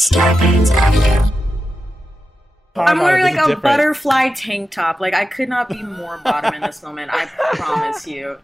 Scarpins Avenue. I'm wearing like a different. butterfly tank top. Like I could not be more bottom in this moment. I promise you.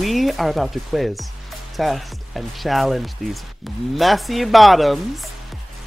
We are about to quiz, test, and challenge these messy bottoms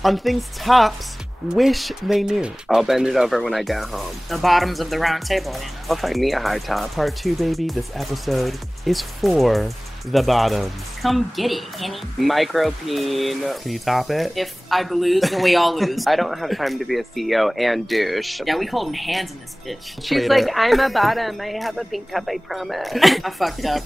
on things tops wish they knew. I'll bend it over when I get home. The bottoms of the round table. You know. I'll find me a high top. Part two, baby. This episode is for the bottom. Come get it, Henny. Micropeen. Can you top it? If I lose, then we all lose. I don't have time to be a CEO and douche. yeah, we holding hands in this bitch. She's Later. like, I'm a bottom. I have a pink cup, I promise. I fucked up.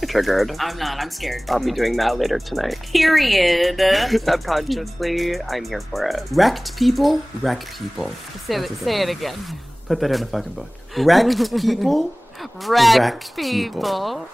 Triggered. I'm not. I'm scared. I'll be doing that later tonight. Period. Subconsciously, I'm here for it. Wrecked people, wreck people. Say it, That's a good say it again. Put that in a fucking book. Wrecked people, wrecked, Wreck people. people.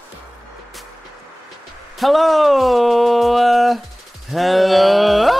Hello. Uh, Hello.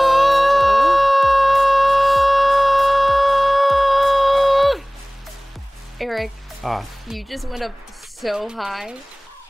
Eric, Ah, you just went up so high.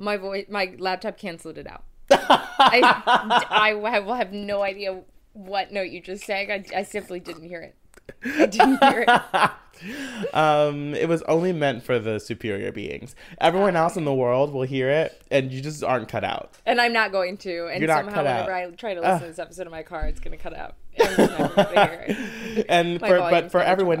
My voice, my laptop canceled it out. I, I have, have no idea what note you just sang. I, I simply didn't hear it. I didn't hear it. um, it was only meant for the superior beings. Everyone else in the world will hear it, and you just aren't cut out. And I'm not going to. And You're not somehow, cut whenever out. I try to listen to this episode of my car, it's going to cut out. And I'm never gonna hear it. and for but for everyone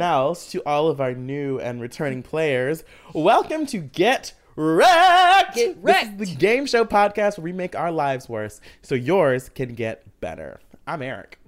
else, to all of our new and returning players, welcome to Get Wrecked. Get Wrecked. This is the game show podcast where we make our lives worse so yours can get better. I'm Eric.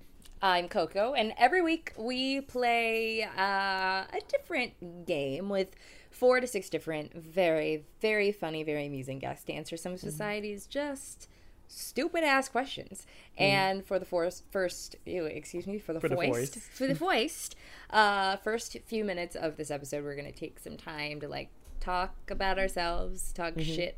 I'm Coco, and every week we play uh, a different game with four to six different, very, very funny, very amusing guests to answer some of society's just stupid ass questions. And for the first, first, ew, excuse me, for the For the foist, foist. for the foist, uh, first few minutes of this episode, we're gonna take some time to like talk about ourselves, talk mm-hmm. shit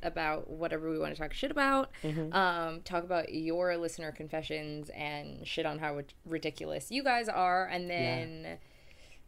about whatever we want to talk shit about, mm-hmm. um, talk about your listener confessions and shit on how ridiculous you guys are, and then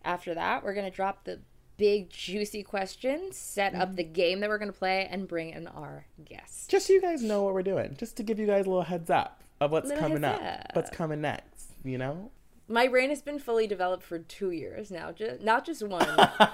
after that, we're gonna drop the big juicy questions, set up mm-hmm. the game that we're gonna play, and bring in our guest. Just so you guys know what we're doing, just to give you guys a little heads up of what's Little coming up, heads what's coming next. You know. My brain has been fully developed for two years now, just not just one,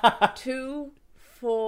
two full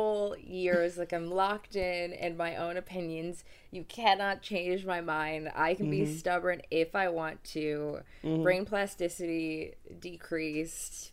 years. Like I'm locked in in my own opinions. You cannot change my mind. I can be mm-hmm. stubborn if I want to. Mm-hmm. Brain plasticity decreased.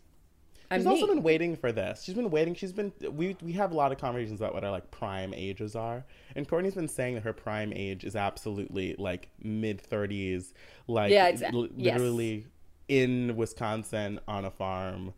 I'm She's also me. been waiting for this. She's been waiting. She's been. We we have a lot of conversations about what our like prime ages are, and Courtney's been saying that her prime age is absolutely like mid thirties, like Yeah, it's- uh, li- yes. literally in Wisconsin on a farm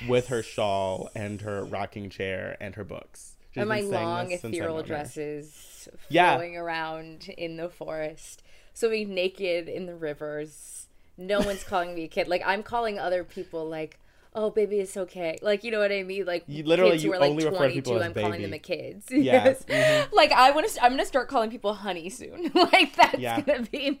with her shawl and her rocking chair and her books. She's and my long this since I've ethereal dresses Yeah. flowing around in the forest, swimming naked in the rivers. No one's calling me a kid. Like I'm calling other people like, "Oh, baby, it's okay." Like you know what I mean? Like You- literally, kids who are like only refer 22, I'm calling them a kids. Yes, mhm. Like I want to. I'm gonna start calling people honey soon. like that's Yeah. gonna be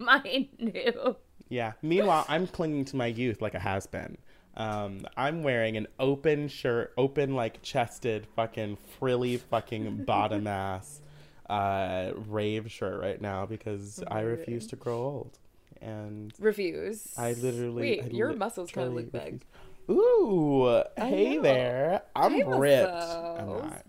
my new. Yeah. Meanwhile, I'm clinging to my youth like a has been. Um, I'm wearing an open shirt, open like chested, fucking frilly, fucking bottom ass, uh, rave shirt right now because I refuse to grow old, and Refuse. I literally. Wait, I your muscles kind of look big. Ooh, hey know. there. I'm Hey, ripped. I'm not.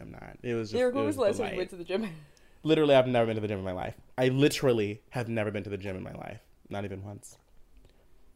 I'm not. It was just. When was was the last time you went to the gym? Literally, I've never been to the gym in my life. I literally have never been to the gym in my life. Not even once.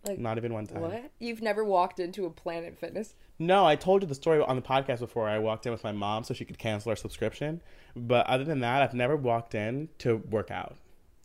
Like, Not even one time. What? You've never walked into a Planet Fitness? No, I told you the story on the podcast before. I walked in with my mom so she could cancel her subscription. But other than that, I've never walked in to work out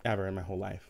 ever in my whole life.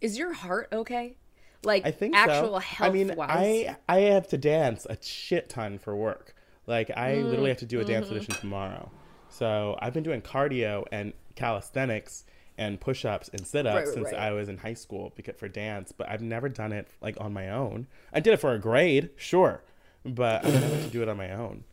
Is your heart okay? Like I think actual so. health I mean, wise. I I have to dance a shit ton for work. Like I Mm, literally have to do a dance mm-hmm. audition tomorrow. So I've been doing cardio and calisthenics and push-ups and sit-ups Right, right, since right. I was in high school because for dance, but I've never done it like on my own. I did it for a grade, sure, but I never to do it on my own.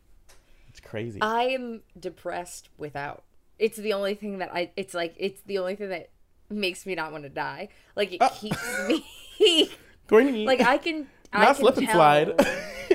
It's crazy. I am depressed without. It's the only thing that I. It's like it's the only thing that makes me not want to die. Like it ah. keeps me. Courtney, like I can. I Not can slip and tell- slide.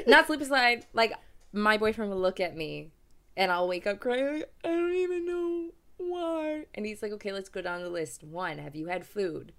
not slip and slide. Like my boyfriend will look at me, and I'll wake up crying. like, I don't even know why. And he's like, "Okay, let's go down the list. One, have you had food?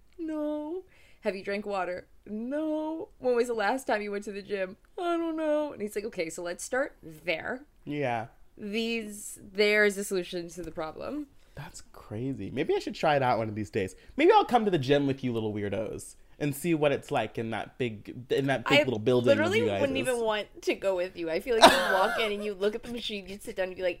No. Have you drank water? No. When was the last time you went to the gym? I don't know. And he's like, "Okay, so let's start there. yeah, These, there's a solution to the problem." that's crazy. Maybe I should try it out one of these days. Maybe I'll come to the gym with you, little weirdos, and see what it's like in that big in that big I little building. literally wouldn't even want to go with you. I feel like you walk in and you look at the machine, you sit down and be like,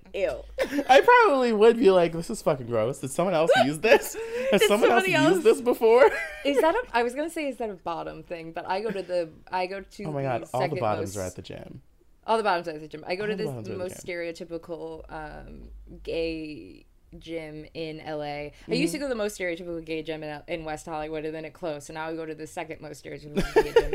"Ew." I probably would be like, "This is fucking gross." Did someone else use this? Has Did someone else, else- used this before? Is that a? I was gonna say is that a bottom thing, but I go to the I go to oh my god, all the bottoms most, are at the gym. all the bottoms are at the gym. I go to All the this bottoms are at the most stereotypical um, gay gym in LA. I used to Mm-hmm. go to the most stereotypical gay gym in, in West Hollywood, and then it closed. So now I go to the second most stereotypical gay gym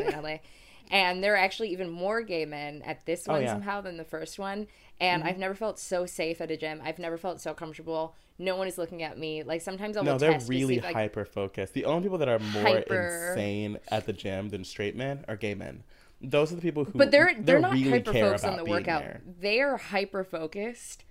in LA. And there are actually even more gay men at this one Oh, yeah. somehow than the first one. And Mm-hmm. I've never felt so safe at a gym. I've never felt so comfortable. No one is looking at me. Like sometimes I'll No, they're test to see really I- hyper focused. The only people that are more Hyper- insane at the gym than straight men are gay men. Those are the people who. But they're they're, not really hyper focused on the workout. there. They are hyper focused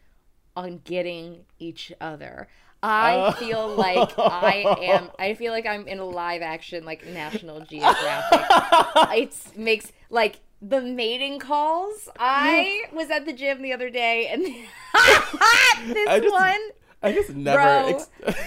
on getting each other. I Oh. feel like I am. I feel like I'm in a live action like National Geographic. it makes like the mating calls. I was at the gym the other day, and this I just- one I just never. Bro. Ex-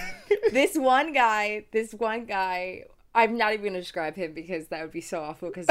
this one guy, this one guy, I'm not even gonna describe him because that would be so awful. Because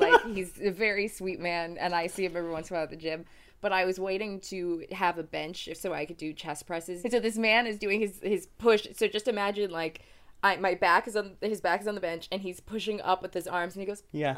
like he's a very sweet man, and I see him every once in a while at the gym. But I was waiting to have a bench so I could do chest presses. And so this man is doing his his push. So just imagine like. I, my back is on his back is on the bench and he's pushing up with his arms and he goes yeah.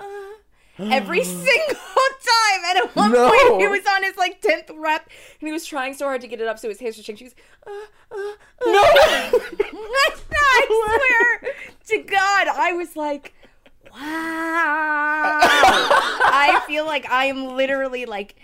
every single time. And at one No. point, he was on his like tenth rep, and he was trying so hard to get it up, so his hands were shaking. She was, uh, uh, uh. No. I swear to God, I was like, wow. I feel like I am literally like.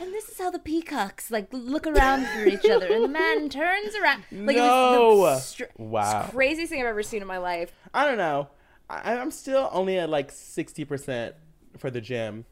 And this is how the peacocks like look around for each other, and the man turns around. Like it was No. the str- Wow. craziest thing I've ever seen in my life. I don't know. I, I'm still only at like sixty percent for the gym.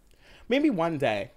Maybe one day.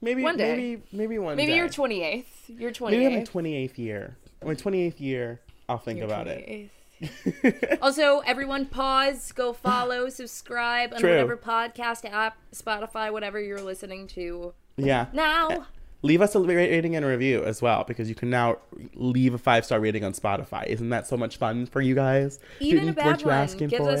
Maybe One day. Maybe maybe one Maybe day. you're 28th. You're 28th. Maybe in my twenty eighth year. My twenty eighth year, I'll think about it. also, everyone pause, go follow, subscribe on True. whatever podcast app, Spotify, whatever you're listening to Yeah. now. Leave us a rating and a review as well because you can now leave a five star rating on Spotify. Isn't that so much fun for you guys? Even Didn't- bad weren't one asking gives for us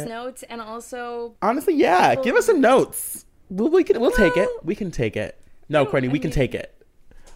it? notes and also Honestly, yeah. Give us some notes. We'll, we can, we'll take it. We can take it. No, Courtney, we can take it.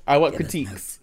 I want critiques.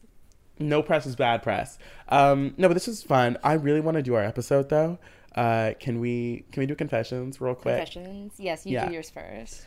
No press is bad press. Um, no, but this is fun. I really want to do our episode though. Uh, can we can we do confessions real quick? confessions. Yes, you Yeah. do yours first.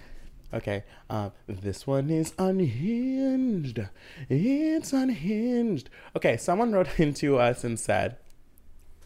Okay. Um, this one is unhinged. It's unhinged. Okay, someone wrote into us and said,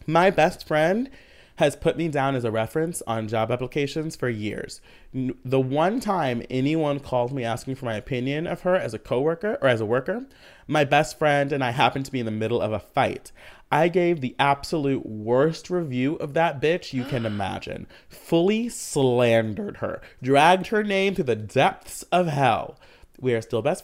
My best friend has put me down as a reference on job applications for years. The one time anyone called me asking for my opinion of her as a coworker or as a worker, my best friend and I happened to be in the middle of a fight. I gave the absolute worst review of that bitch you can imagine. Fully slandered her, dragged her name to the depths of hell. We are still best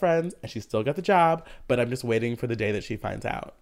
friends and she still got the job, but I'm just waiting for the day that she finds out.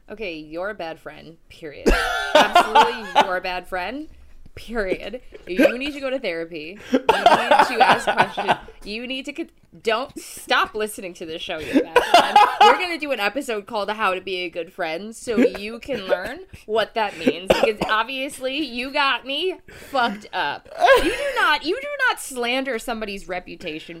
Okay, you're a bad friend. Period. Absolutely, you're a bad friend. Period. You need to go to therapy. You need to ask questions. You need to. Con- don't stop listening to this show, you bad man. We're gonna do an episode called "How to Be a Good Friend," so you can learn what that means. Because obviously, you got me fucked up. You do not, you do not slander somebody's reputation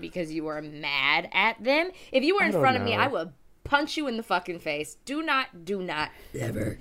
because you are mad at them. If you were in front of me. I will punch you in the fucking face. Do not, do not, ever.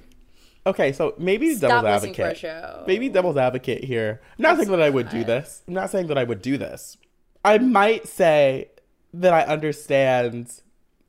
Okay, so maybe Stop devil's listening to our advocate. show. Maybe devil's advocate here. I'm not saying that I would do this. I'm not saying that I would do this. I might say that I understand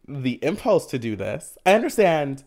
the impulse to do this. I understand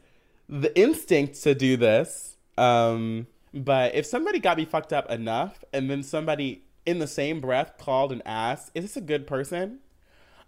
the instinct to do this. Um, but if somebody got me fucked up enough and then somebody in the same breath called and asked, "Is this a good person?"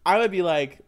I would be like,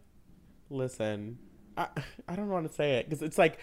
listen, I, I don't want to say it because it's like,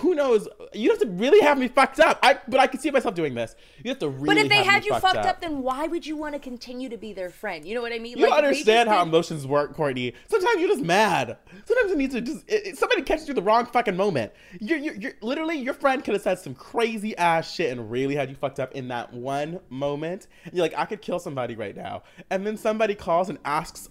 who knows? You have to really have me fucked up. I, but I can see myself doing this. You have to really. But if they had you fucked fucked up. then why would you want to continue to be their friend? You know what I mean? you Like, understand how did- emotions work, Courtney. Sometimes you're just mad. Sometimes you need to just. It, it- somebody catches you the wrong fucking moment. You're, you're, you're literally your friend could have said some crazy ass shit and really had you fucked up in that one moment. And you're like, I could kill somebody right now, and then somebody calls and asks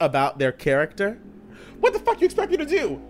about their character. What the fuck you expect me to do?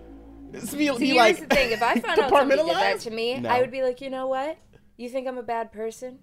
Just Be, See, be here's like, the thing. If I found out somebody did that to me, No. I would be like, you know what? You think I'm a bad person?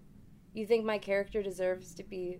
You think my character deserves to be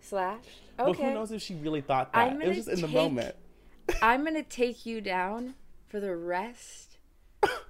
slashed? But Okay. who knows if she really thought that? It was gonna just in the moment. I'm gonna take you down for the rest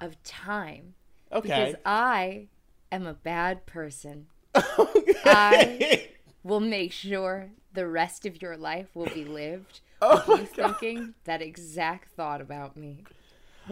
of time Okay. because I am a bad person. okay. I will make sure the rest of your life will be lived Oh with you God. thinking that exact thought about me.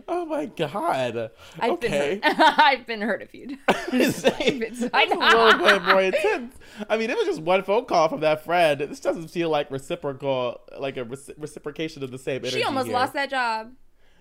Oh my god. I've okay. been. I've been hurt a few times. That's I a little bit more intense. I mean, it was just one phone call from that friend. This doesn't feel like reciprocal, like a reci- reciprocation of the same energy. She almost here. lost that job.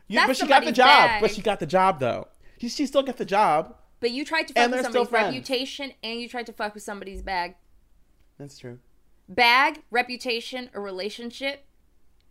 Yeah, but she got the job. bag. But she got the job though. She, she still got the job. But you tried to fuck with somebody's reputation and you tried to fuck with somebody's bag. That's true. Bag, reputation, or relationship,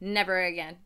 never again.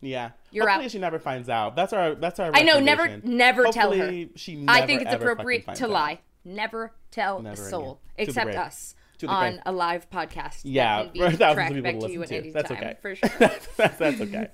Yeah. You're Hopefully out. she never finds out. That's our. That's our. I know, never never tell her. She never, I think it's appropriate to out. lie. Never tell Never a soul. Except us on grave. a live podcast. that Yeah, can be for thousands of people back to listen at to. any That's time, okay. for sure. that's, that's, that's okay.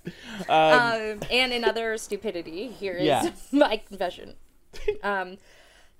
Um, um, and in other stupidity, here is Yeah. my confession. Um,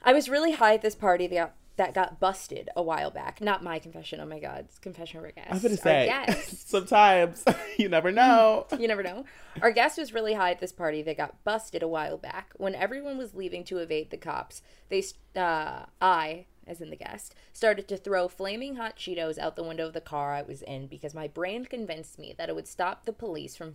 I was really high at this party that got, that got busted a while back. Not my confession. Oh my god, it's confession of a guest. I was gonna Our say. guest. sometimes you never know. you never know. Our guest was really high at this party that got busted a while back. When everyone was leaving to evade the cops, they, uh, I, as in the guest, started to throw flaming hot Cheetos out the window of the car I was in because my brain convinced me that it would stop the police from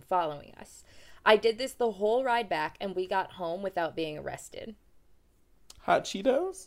following us. I did this the whole ride back, and we got home without being arrested. Hot Cheetos.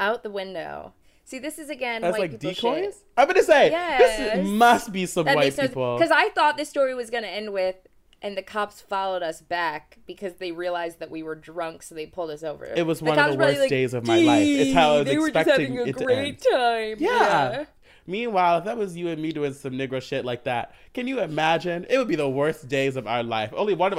Out the window. See, this is again That's white like people decoys. shit. I'm gonna say Yes. this must be some That white people. because I thought this story was going to end with, and the cops followed us back because they realized that we were drunk, so they pulled us over. It was The one of the worst like, days of my life. It's how I was "Dee, they were just expecting having a great time. Yeah. Meanwhile, if that was you and me doing some Negro shit like that, can you imagine? It would be the worst days of our life. Only one of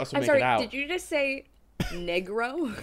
us would I'm make sorry. it out. Did you just say negro?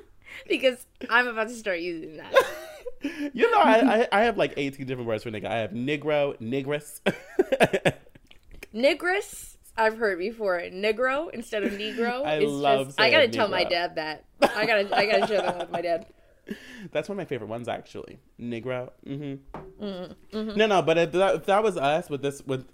because I'm about to start using that. You know, I, I I have like 18 different words for nigga. I have Negro, Negress. Negress. I've heard before. Negro instead of Negro. I is love just, I gotta saying tell my dad that. I gotta. I gotta share that with my dad. That's one of my favorite ones, actually. Negro. Mm-hmm. Mm-hmm. No, no, but if that, if that was us with this with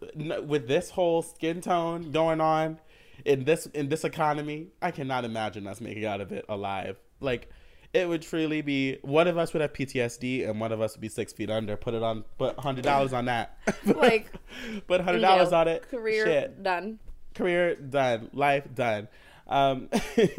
with this whole skin tone going on in this in this economy, I cannot imagine us making out of it alive. Like it would truly be one of us would have PTSD and one of us would be six feet under. Put it on, put hundred dollars on that. Like, put hundred dollars You know, on it. Career Shit done. career done, life done. Um,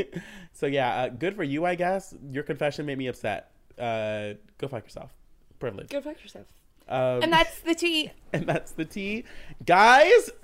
so yeah, uh, good for you, I guess. Your confession made me upset. Uh, go fuck yourself. Privilege. Go fuck yourself. Um, And that's the tea. and that's the tea, guys.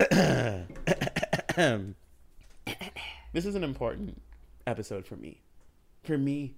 this is an important episode for me. For me,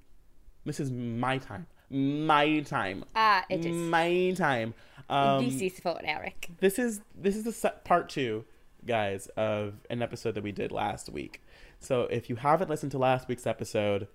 this is my time. My time. Ah, it is. My time. Um, this is for Eric. this is this is the se- part two, guys, of an episode that we did last week. So if you haven't listened to last week's episode,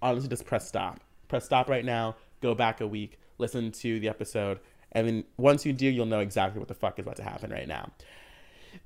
honestly, just press stop. Press stop right now. Go back a week. Listen to the episode, and then once you do, you'll know exactly what the fuck is about to happen right now.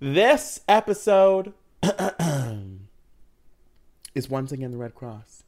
This episode is once again the Red Cross.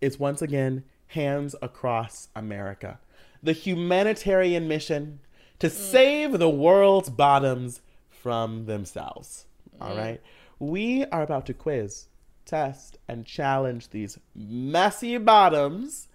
It's once again hands across America. The humanitarian mission to save the world's bottoms from themselves. All mm-hmm. right. We are about to quiz, test, and challenge these messy bottoms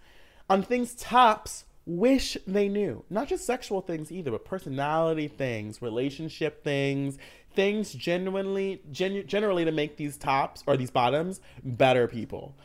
on things tops wish they knew. Not just sexual things either, but personality things, relationship things, things genuinely, genu- generally to make these tops or these bottoms better people.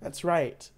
That's right.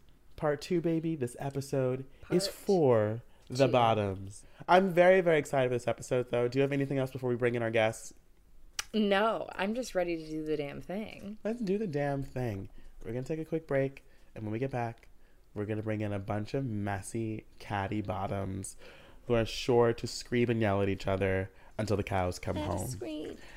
Part two, baby. This episode is for the bottoms. I'm very, very excited for this episode, though. Do you have anything else before we bring in our guests? No, I'm just ready to do the damn thing. Let's do the damn thing. We're gonna take a quick break, and when we get back, we're gonna bring in a bunch of messy, catty bottoms who are sure to scream and yell at each other until the cows come home.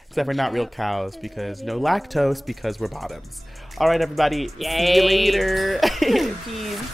Except for not real cows because no lactose because we're bottoms. All right, everybody. See you later. Peace.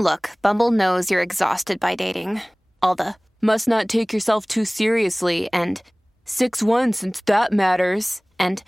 Look, Bumble knows you're exhausted by dating. All the must not take yourself too seriously and 6 1 since that matters. And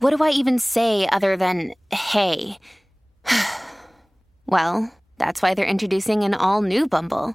what do I even say other than hey? well, that's why they're introducing an all new Bumble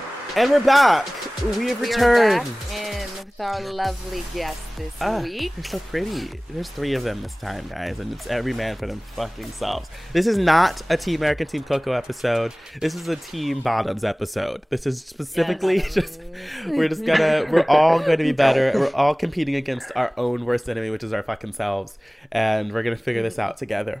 And we're back. We have We returned. back in with our lovely guest this Ah, week. They're so pretty. There's three of them this time, guys, and it's every man for them fucking selves. This is not a Team Eric and Team Coco episode. This is a Team Bottoms episode. This is specifically just we're just gonna we're all going to be better. We're all competing against our own worst enemy, which is our fucking selves, and we're gonna figure this out together.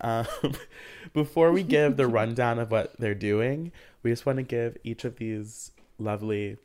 Um, before we give the rundown of what they're doing, we just want to give each of these lovely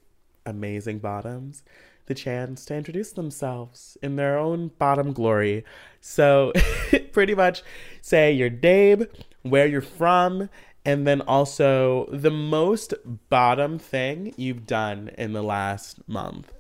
amazing bottoms the chance to introduce themselves in their own bottom glory. So, pretty much say your name, where you're from, and then also the most bottom thing you've done in the last month,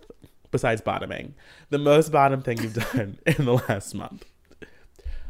besides bottoming. The most bottom thing you've done in the last month.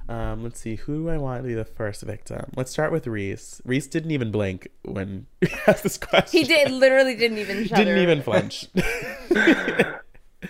Um, let's see, who do I want to be the first victim? Let's start with Reese. Reese didn't even blink when we asked this question. He did literally didn't even shudder. Didn't even flinch.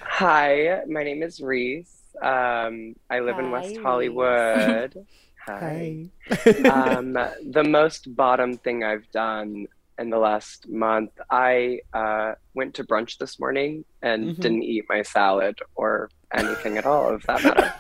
Hi, my name is Reese. Um, I live in West Hollywood. Hi. Hi. um, the most bottom thing I've done in the last month, I uh, went to brunch this morning and Mhm. didn't eat my salad or anything at all, if that matter.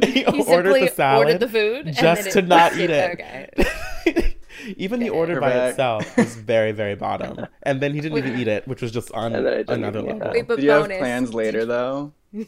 he He ordered the salad ordered the food just to not eat it. Okay. even the order by Correct. itself was very, very bottom. And then he didn't even eat it, which was just on And then I didn't another even eat level. it. Wait, but Do you have plans later though?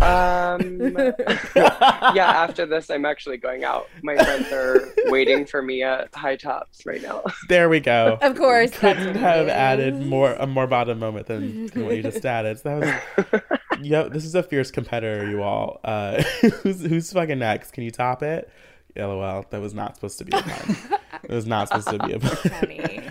Um, yeah, after this, I'm actually going out. My friends are waiting for me at High Tops right now. There we go. Of course, that's Couldn't have added more a more bottom moment than, than what you just added. So that was Yo, this is a fierce competitor, you all. Uh, who's who's fucking next? Can you top it? LOL. That was not supposed to be a pun. It was not supposed to be a pun. Funny.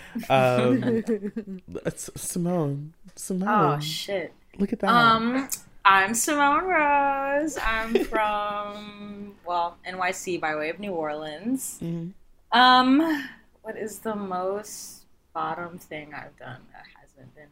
um, it's Simone. Simone. Oh shit. Look at that. Um, I'm Simone Rose. I'm from well NYC by way of New Orleans. Mhm. Um, what is the most bottom thing I've done that hasn't been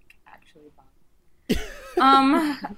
like, actually bottom? um,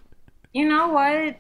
you know what?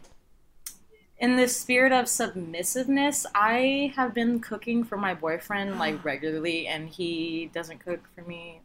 In the spirit of submissiveness, I have been cooking for my boyfriend like regularly, and he doesn't cook for me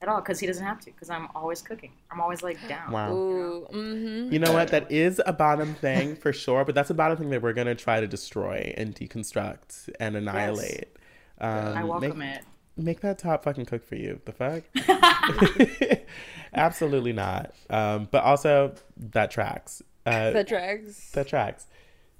at all because he doesn't have to. Because I'm always cooking. I'm always like down. wow. Ooh, mm-hmm. You know what? That is a bottom thing for sure, but that's a bottom thing that we're gonna try to destroy and deconstruct and annihilate. Um, I welcome make- it. make that top fucking cook for you. The fuck? Absolutely not. Um, but also that tracks. Uh, The tracks. that tracks.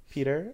Peter.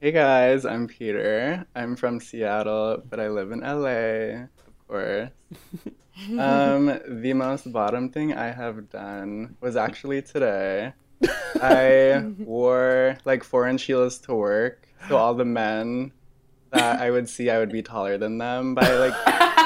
Hey guys, I'm Peter. I'm from Seattle, but I live in LA, of course. um, the most bottom thing I have done was actually today. I wore like four inch heels to work, so all the men that I would see, I would be taller than them by like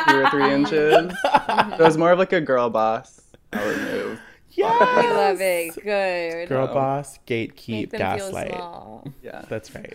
two or three inches. So it was more of like a girl boss power move. Yeah, we love it. Good. Girl boss, Make gatekeep, them feel gaslight. small. Yeah. That's right.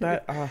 That uh,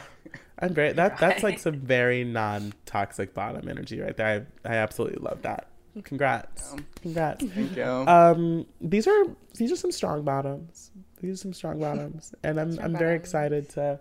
I'm very that that's like some very non toxic bottom energy right there. I I absolutely love that. Congrats. Congrats. Thank you. Um these are these are some strong bottoms. These are some strong bottoms. And I'm I'm very excited to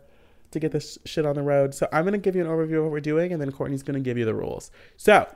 to get this shit on the road. So I'm gonna give you an overview of what we're doing and then Courtney's gonna give you the rules. So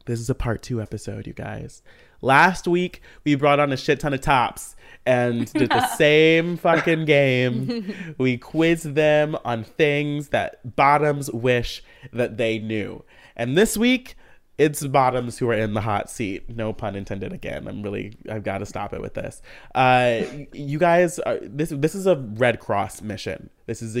this is a part two episode, you guys. Last week we brought on a shit ton of tops and did the same fucking game. We quizzed them on things that bottoms wish that they knew. And this week it's bottoms who are in the hot seat. No pun intended again. I'm really I've got to stop it with this. Uh you guys are, this this is a Red Cross mission. This is a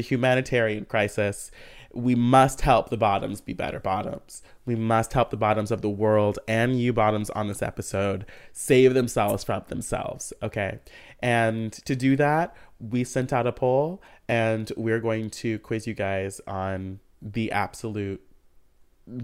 humanitarian crisis we must help the bottoms be better bottoms. We must help the bottoms of the world and you bottoms on this episode save themselves from themselves. Okay. And to do that, we sent out a poll and we're going to quiz you guys on the absolute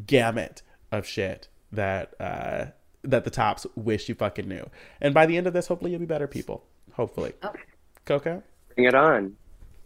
gamut of shit that uh that the tops wish you fucking knew. And by the end of this, hopefully you'll be better people. Hopefully. Okay. Coco? Bring it on.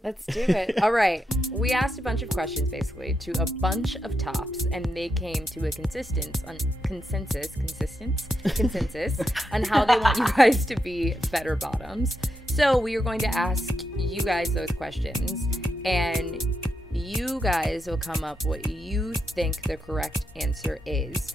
Let's do it. All right. We asked a bunch of questions basically to a bunch of tops, and they came to a consistence on consensus, consistence, consensus on how they want you guys to be better bottoms. So we are going to ask you guys those questions, and you guys will come up what you think the correct answer is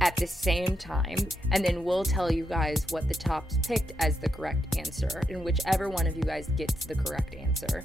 at the same time, and then we'll tell you guys what the tops picked as the correct answer. And whichever one of you guys gets the correct answer,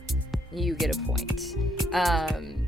you get a point. Um,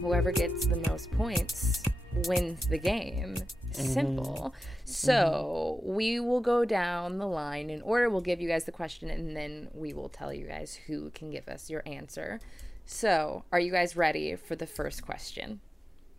whoever gets the most points wins the game. Simple. So we will go down the line in order. We'll give you guys the question, and then we will tell you guys who can give us your answer. So, are you guys ready for the first question?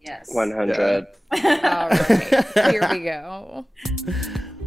Yes. 100. All right, here we go.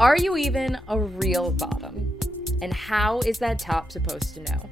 Are you even a real bottom? And how is that top supposed to know?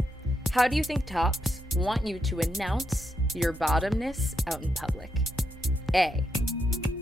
How do you think tops want you to announce your bottomness out in public? A.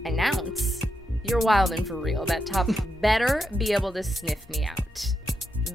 Announce you're wild and for real. That top better be able to sniff me out.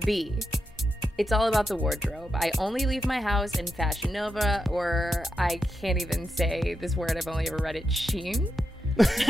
B. It's all about the wardrobe. I only leave my house in Fashion Nova, or I can't even say this word. I've only ever read it. Sheen. do we do?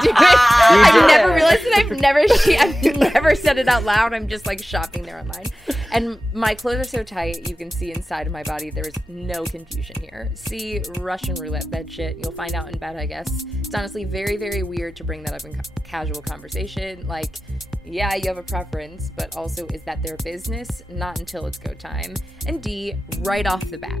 I've never realized that I've never she, I've never said it out loud. I'm just like shopping there online, and my clothes are so tight you can see inside of my body. There is no confusion here. See Russian roulette bed shit. You'll find out in bed, I guess. It's honestly very very weird to bring that up in ca- casual conversation. Like, yeah, you have a preference, but also is that their business? Not until it's go time. And D, right off the bat.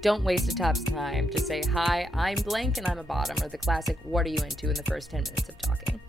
Don't waste a top's time to say, Hi, I'm blank and I'm a bottom, or the classic, What are you into in the first 10 minutes of talking?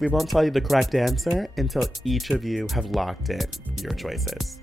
We won't tell you the correct answer until each of you have locked in your choices.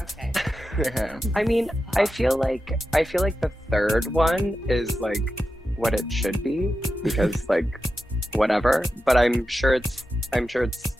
Okay. Okay. I mean, I feel like I feel like the third one is like what it should be because like whatever. But I'm sure it's I'm sure it's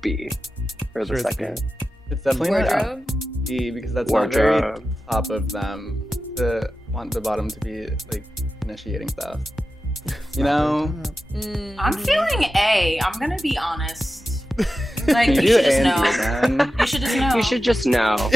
B for the Sure it's second It's definitely not Wardrobe? B because that's not very top of them to want the bottom to be like initiating stuff. You know? Mm, I'm feeling A. I'm gonna be honest. Like you You should just know. You should just know. You should just know.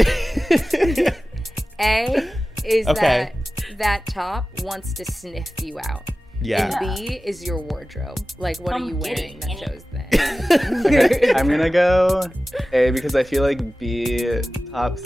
A is Okay. that that top wants to sniff you out. Yeah. And B is your wardrobe. Like, what are you wearing that shows that? Okay, I'm gonna go A because I feel like B tops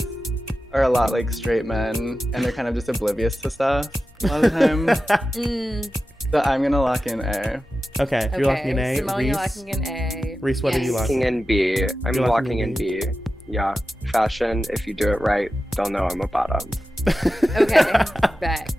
are a lot like straight men and they're kind of just oblivious to stuff a lot of the time. Mm, so I'm gonna lock in A. Okay, you're locking in A. Simone, you're Reese, locking in A. Reese, what are you Yes. locking? Locking in B. I'm You're locking locking in in B. Yeah, fashion. If you do it right, they'll know I'm a bottom. Okay, bet.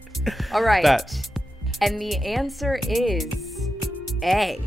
All right. Bet. And the answer is A.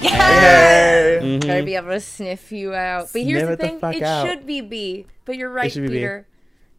Hey. Mm-hmm. Gotta be able to sniff you out. But here's Sniff the it the thing, it out. should be B. But you're right, should be B. Peter.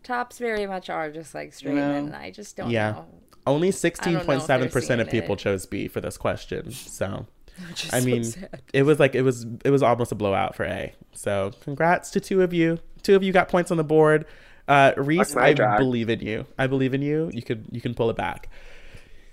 Tops very much are just like straight know? men, and I just don't Yeah. know. Only I don't know if 16.7% of people seeing chose B for this question. So, I mean, sad. it was like it was it was almost a blowout for A. So, congrats to two of you. Two of you got points on the board. Uh, Reese, I drag. believe in you. I believe in you. You could you can pull it back.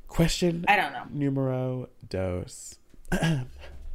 Question I don't know. numero dos.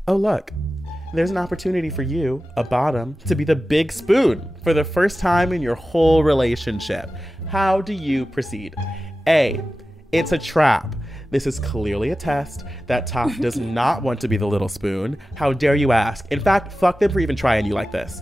oh look, there's an opportunity for you, a bottom, to be the big spoon for the first time in your whole relationship. How do you proceed? A. It's a trap. This is clearly a test. That top does not want to be the little spoon. How dare you ask? In fact, fuck them for even trying you like this.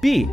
B.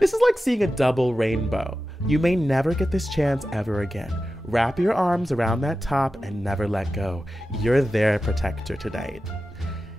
This is like seeing a double rainbow. You may never get this chance ever again. Wrap your arms around that top and never let go. You're their protector tonight.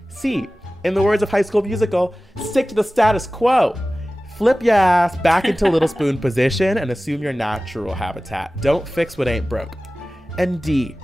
C. In the words of High School Musical, stick to the status quo. Flip your ass back into little spoon position and assume your natural habitat. Don't fix what ain't broke. And D.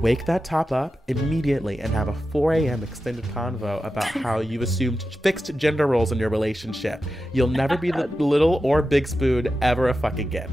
Wake that top up immediately and have a 4 a.m. extended convo about how you've assumed fixed gender roles in your relationship. You'll never be the little or big spoon ever a fuck again.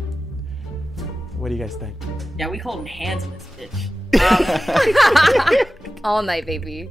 What do you guys think? Yeah, we holding hands in this bitch. Um, All night, baby.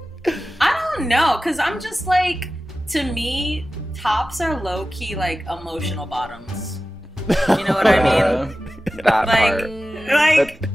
I don't know, cause I'm just like, to me, tops are low key like emotional bottoms. You know what I mean? that Like, part. like,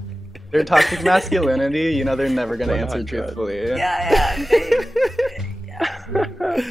Their toxic masculinity, you know, they're never gonna answer truthfully. yeah, yeah. they- yeah.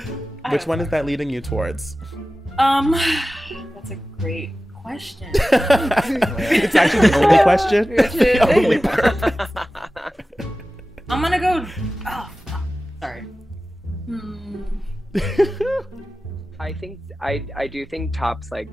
Which one is that leading you towards? Um, that's a great question. it's actually the only question. the only purpose. I'm gonna go. Oh, sorry. Hmm. I think I I do think tops like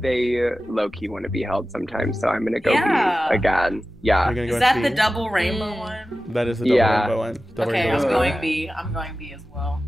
they low key want to be held sometimes, so I'm gonna go Yeah. B again. Yeah. You're gonna go Is that with the double rainbow Mm. one? That is the double Yeah. rainbow one. Double Okay, rainbow I'm one. going B. I'm going B as well.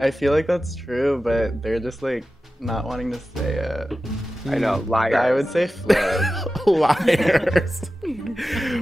I feel like that's true, but they're just like not wanting to say it. I know, liar. I would say flip. Liars.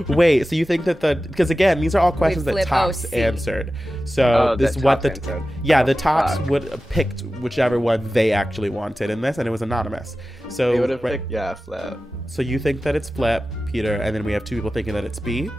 Wait, so you think that the because again these are all questions that oh, tops C. answered. So Oh, this what the answered. yeah the oh, tops Fuck. would have picked whichever one they actually wanted in this, and it was anonymous. So They would have right- picked yeah, flip. so you think that it's flip, Peter, and then we have two people thinking that it's B.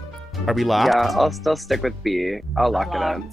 Are we locked? Yeah, I'll still stick with B. I'll lock it in.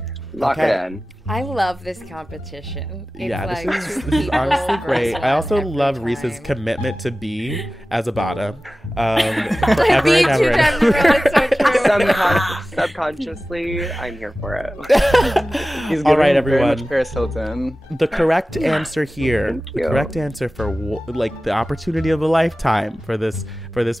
Locked. Lock Okay. it in. I love this competition. It's yeah, like this is, this is honestly great. I also every love Reese's commitment to B as a bottom. Um, forever Being and two ever. times in it's so true. Subconsciously, I'm here for it. He's All right, giving very everyone. much Paris Hilton. The correct answer here, the correct answer for like the opportunity of a lifetime for this for this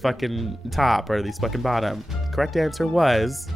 fucking top or these fucking bottom. Correct answer was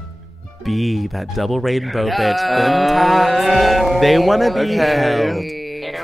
B, that double rainbow bitch. Them tops, they want to be Okay. held.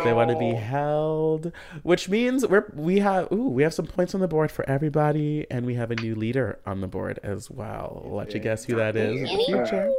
They want to be held, which means we're we have ooh we have some points on the board for everybody, and we have a new leader on the board as well. I'll let you guess who that is in the future.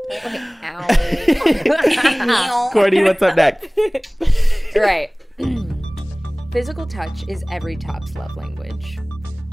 Courtney, what's up next? right. Physical touch is every top's love language.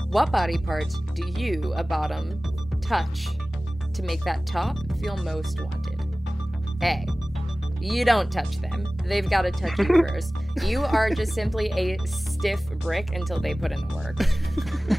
What body parts do you, a bottom, touch to make that top feel most wanted? A. You don't touch them. They've got to touch you first. You are just simply a stiff brick until they put in the work.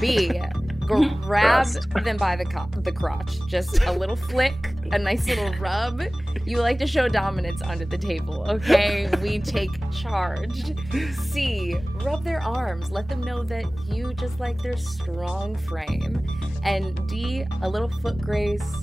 B. Grab them by the co- the crotch. Just a little flick, a nice little rub. You like to show dominance under the table, okay? We take charge. C. Rub their arms. Let them know that you just like their strong frame. And D. A little foot grace.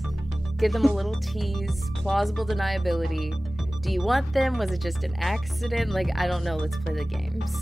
Give them a little tease. Plausible deniability. Do you want them? Was it just an accident? Like, I don't know. Let's play the games.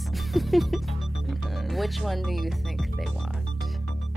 Which one do you think they want?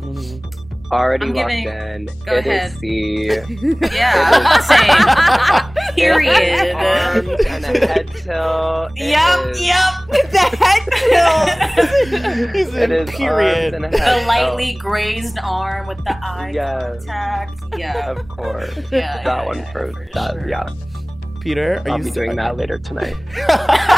Mm-hmm. Already I'm locked giving- in. go It is ahead. C. Yeah, same. Period. Arms and a head tilt. It Yep, is- yep. The head tilt. It in is period. arms and a The head lightly grazed arm with the eye Yes. contact. Yeah. Of course. Yeah, that yeah, one yeah, for, for that. sure. Yeah. Peter, are I'll you be doing that later tonight.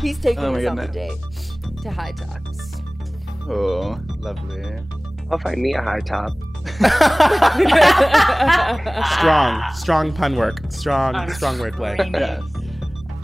He's taking Oh my us on a date to High Tops. Oh, lovely. I'll find me a high top. Strong, strong pun work. Strong, I'm strong wordplay. screaming. Yes.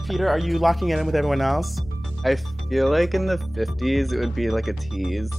Peter, are you locking in with everyone else? I feel like in the 50s it would be like a tease.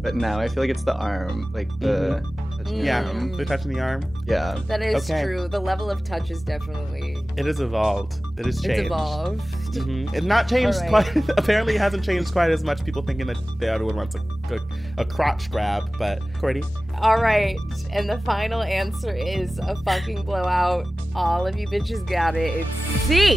But now I feel like it's the arm. Like the. Mm-hmm. touching the Yeah, the touch in the arm. Yeah. That is Okay. true. The level of touch is definitely It has evolved. It has changed. it's evolved. Mhm. It's not changed All right. quite. Apparently, it hasn't changed quite as much. People thinking that the other one wants a, a, a crotch grab, but Cordy, All right, and the final answer is a fucking blowout. All of you bitches got it. It's C.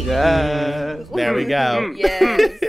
Yeah. there we go. Yes.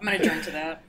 I'm gonna drink to that.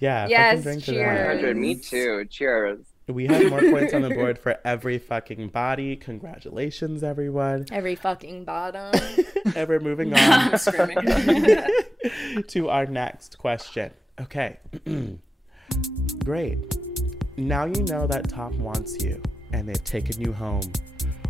Yeah. Yes, drink to that. cheers. me too. Cheers. We have more points on the board for every fucking body. Congratulations, everyone. Every fucking bottom. Ever moving on screaming. to our next question. Okay. Great. Now you know that Top wants you and they've taken you home.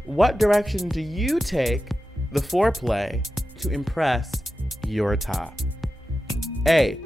What direction do you take the foreplay to impress your top? A.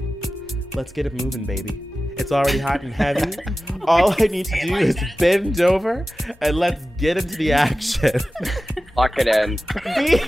Let's get it moving, baby. It's already hot and heavy. All I need to do is bend over and let's get into the action. Lock it in. B.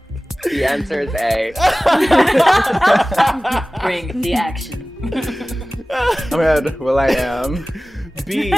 The answer is A. Bring the action. My god, well I am. B.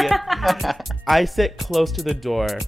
I sit close to the door.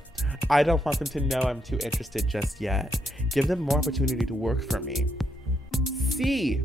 I don't want them to know I'm too interested just yet. Give them more opportunity to work for me. C.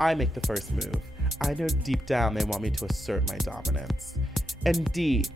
I make the first move. I know deep down they want me to assert my dominance. And D.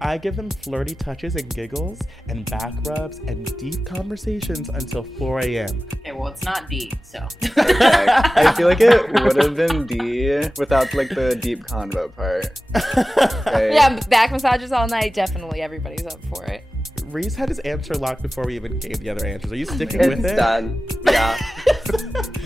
I give them flirty touches and giggles and back rubs and deep conversations until 4 a.m. Okay, well it's not D, so. I feel like it would have been D without like the deep convo part. Right? yeah, back massages all night. Definitely, everybody's up for it. Riese had his answer locked before we even gave the other answers. Are you sticking It's with it? It's done. Yeah.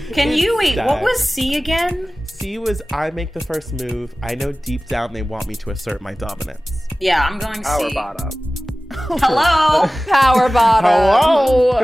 Can you wait? What was C again? C was I make the first move. I know deep down they want me to assert my dominance. Yeah, I'm going C. Power bottom. Hello, Power bottom. Hello.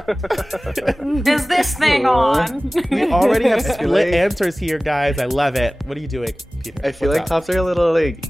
is this thing on? We already have split like- answers here, guys. I love it. What are you doing, Peter? I feel What's like up? tops are a little like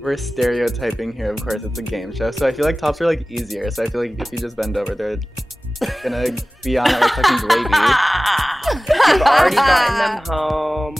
we're stereotyping here. Of course, it's a game show, so I feel like tops are like easier. So I feel like if you just bend over, they're gonna be on our fucking gravy. You've already gotten them home.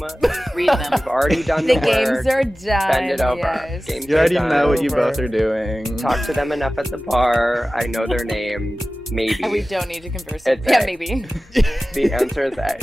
Read them. You've already done The the, games work. are done. Bend it over. Yes. Games You are already done. know what you Over. both are doing. Talk to them enough at the bar. I know their name. Maybe. And we don't need to converse. It's yeah, A. maybe. The answer is A.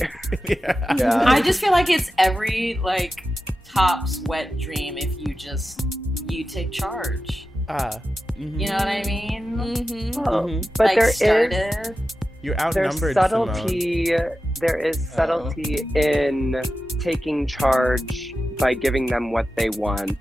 yeah. Yeah. I just feel like it's every like top's wet dream if you just you take charge. Ah, mhm. You know what I mean? Mm-hmm. Oh, Mhm. but like there is started. You're there's outnumbered. Ximone. subtlety. There is subtlety in taking charge by giving them what they want.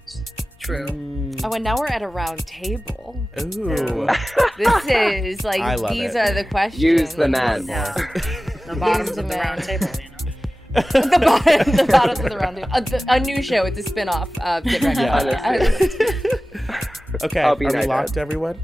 True. Mm. Oh, and now we're at a round table. Ooh. This is like I love these it. are the questions. Use the men. Yeah. The bottoms of the round table, you know. the bottom, the bottom of the round table. A, the- a new show. It's a spin-off of Get Wrecked. Yeah. Podcast. okay, are we knighted. locked, everyone?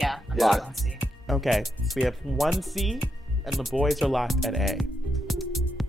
Yeah. I'm Yeah. locked on C. Okay, so we have one C, and the boys are locked at A.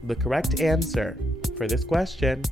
The correct answer for this question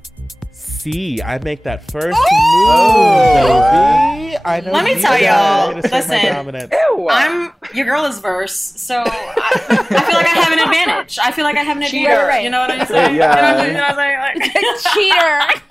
C. I make that first oh! move, baby. I know Let me tell y'all, I'm gonna assert my listen. I'm your girl is verse, so I, I feel like I have an advantage. I feel like I have an Cheater. advantage. You know what I'm saying? Yeah. You know what I'm saying? Like, Cheater.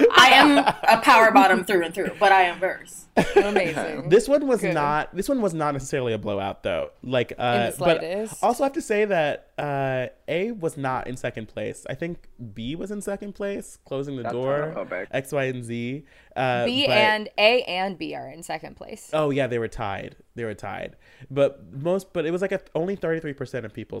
I am a power bottom through and through, but I am verse. Amazing. This one was Good. not. This one was not necessarily a blowout, though. Like, uh, In the but also I have to say that uh, A was not in second place. I think B was in second place, closing the That's door. X, Y, and Z. Uh, B but- and A and B are in second place. Oh yeah, they were tied. They were tied. But most, but it was like a, only thirty three percent of people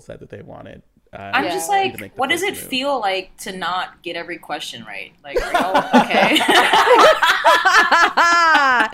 said that they wanted. Uh, I'm just like, what does it move. feel like to not get every question right? Like, are okay?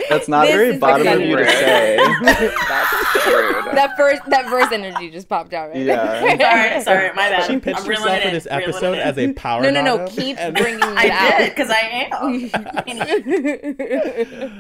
That's not This very bottom of you to say. That's Rude. that first that first energy just popped out right Yeah. sorry, sorry, my bad. She pitched I'm herself for in, this episode as a power no no no keep and- bringing it I out did because I am.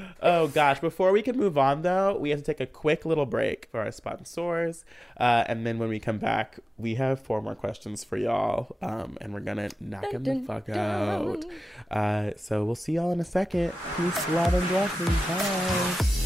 Oh gosh! Before we can move on, though, we have to take a quick little break for our sponsors, uh, and then when we come back, we have four more questions for y'all, um, and we're gonna knock them the fuck dun. out. Uh, so we'll see y'all in a second. Peace, love, and blessings. Bye.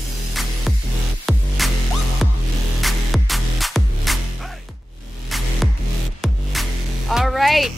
All right,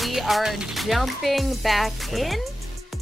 we are jumping back in.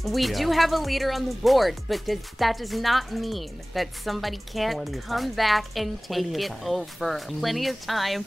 We We do have a leader on the board, but does, that does not mean that somebody can't come time. back and Plenty take it time. over. Mhm. Plenty of time.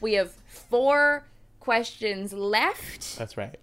We have four questions left. That's right.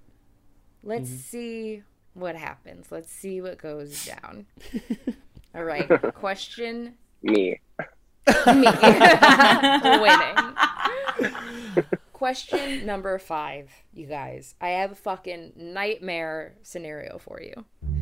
Let's Mm-hmm. see what happens. Let's see what goes down. All right, question Me. me. Winning. Question number five, you guys. I have a fucking nightmare scenario for you.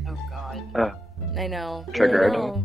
Oh God. Uh, I know. I Triggered. know.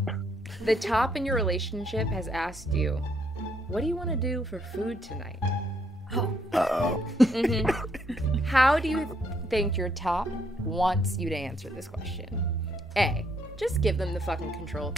The top in your relationship has asked you, "What do you want to do for food tonight?" Oh. uh-oh. Mhm. How do you think your top wants you to answer this question? A. Just give them the fucking control.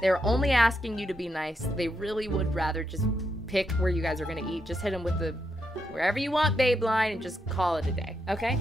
They're only asking you to be nice. They really would rather just pick where you guys are gonna eat. Just hit them with the wherever you want, babe line, and just call it a day. Okay?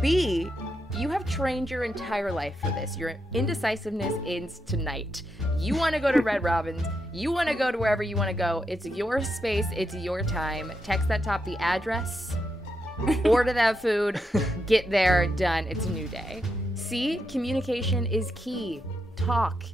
B. You have trained your entire life for this. Your indecisiveness ends tonight. You want to go to Red Robin's. You want to go to wherever you want to go. It's your space. It's your time. Text that top the address. Order that food. Get there. Done. It's a new day. C. Communication is key. Talk.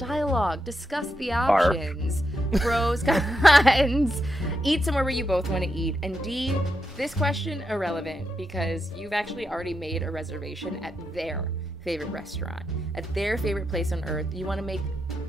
Dialogue. Discuss the Barf. options. Pros, cons. Eat somewhere where you both want to eat. And D. This question irrelevant because you've actually already made a reservation at their favorite restaurant, at their favorite place on earth. You want to make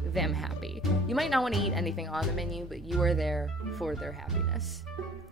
them happy. You might not want to eat anything on the menu, but you are there for their happiness.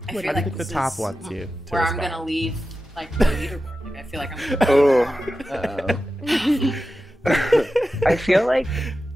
I feel do you like think the top is wants you to where I'm gonna leave like the leaderboard. Like I feel like I'm. Oh. Uh-oh. I feel like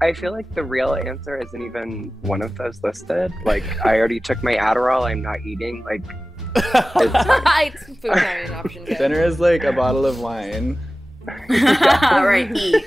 I feel like the real answer isn't even one of those listed. Like I already took my Adderall. I'm not eating. Like it's food time an option. Good. Dinner is like a bottle of wine. All right, eat.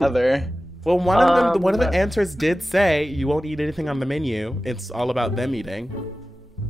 Other. Well, one of them, Um, one of the answers did say you won't eat anything on the menu. It's all about them eating.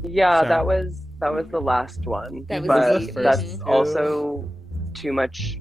yeah, So- that was that was the last one. That was but the first that's two. also too much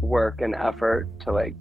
work and effort to like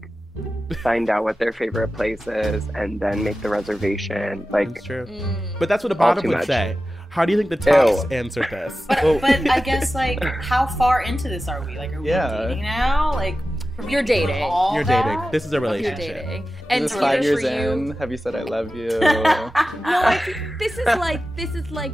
find out what their favorite place is and then make the reservation. Like That's true. Mm. But that's what a bottom would much. say. How do you think the tops Ew. answered this? But, Well- but I guess like how far into this are we? Like are we Yeah. dating now? Like You're dating. all You're that? dating. This is a You're relationship. dating. And Is this Peter, five years for you, in? Have you said I love you? No, I think this is like this is like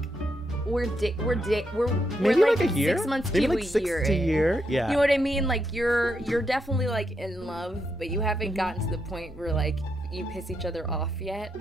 we're di- we're di- we're Maybe we're like, a year. six months Maybe to like a six year. to year. Yeah. You know what I mean? Like you're you're definitely like in love, but you haven't Mm-hmm. gotten to the point where like you piss each other off yet.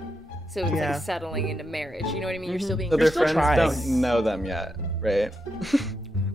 So it's Yeah. like settling into marriage. You know what I mean? You're Mhm. still being so You're their still friends trying. don't know them yet, right?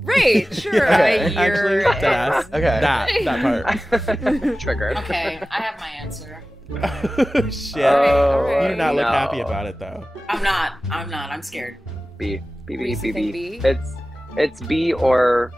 right. Sure. Yeah, a year. Actually, that, Okay. that that part. triggered. Okay, I have my answer. Oh, Shit. Oh, alright. You do not look happy about it though. I'm not. I'm not. I'm scared. B B B B B. B? It's it's B or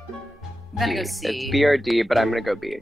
I'm D. go C. It's B or D, but I'm gonna go B.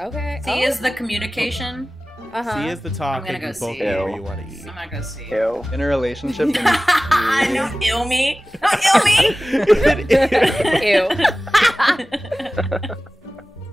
Okay. C is the communication. uh-huh. C is the top. I'm gonna and you go both C. eat Ew. you want to eat. I'm gonna go C. Ew. In a relationship. then I B. know, ill me. No, ill me. Ew.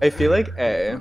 I feel like A.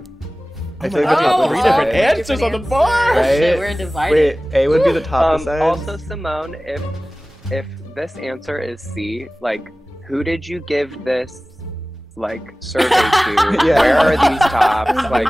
I Oh feel my like the God, top Oh, three would different say- answers on the answers. board. Right? Shit, we're divided. Wait, A would be the top Um, besides. also, Ximone, if if this answer is C, like, who did you give this like survey to? Yeah. Where are these tops? Like,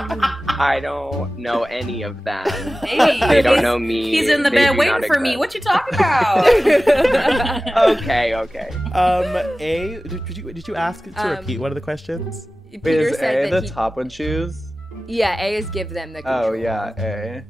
I don't know any of them. Hey, They don't know me. He's in the They bed waiting for me. What you talking about? Okay, okay. Um, A. Did, did you did you ask to Um, repeat one of the questions? Wait, Peter is said A that the he, top would choose? Yeah, A is give them the control. Oh yeah, A.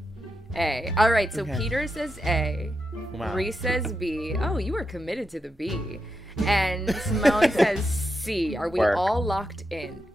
A. All right, so Okay. Peter says A. Wow. Riese says B. Oh, you were committed to the B. And Ximone says C. Are we Work. all locked in?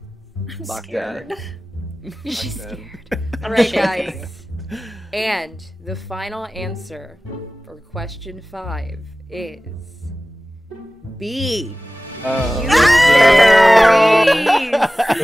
Locked scared. in. She's scared. All right, guys. And the final answer for question five is B. Oh.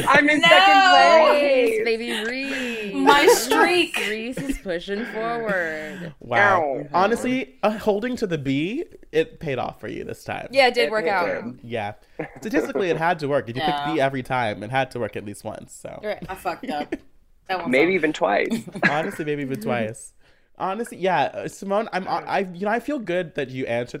I'm in No! second place. baby Riese. My streak. Riese is pushing forward. Wow. Ow. Honestly, uh, holding to the B, it paid off for you this time. Yeah, it did It- work out. did. Yeah. Statistically, it had to work. If you Yeah. pick B every time, it had to work at least once. So Right. I fucked up. That one Maybe felt- even twice. honestly, maybe even twice. Honestly, yeah, uh, Ximone, I'm I you know I feel good that you answered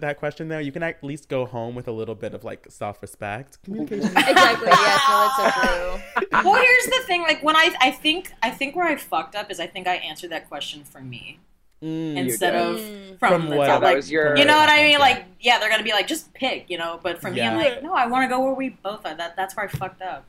that question though. You can at least go home with a little bit of like self-respect, communication. Exactly. Yes. No, that's so true. well, here's the thing. Like when I, I think, I think where I fucked up is I think I answered that question for me Mm. instead of Mm. from, From the what- top. that Like, was your. you know what I mean? Yeah. Like, yeah, they're gonna be like, just pick, you know. But for me, I'm like, no, I want to go where we both are. That that's where I fucked up.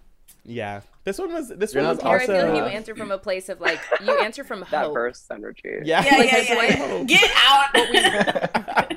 Yeah, this one was this You're one was not Here, I feel like you answer from a place of like you answer from that hope. burst energy. yeah Yeah, Like, yeah, yeah, why- yeah. Get out. What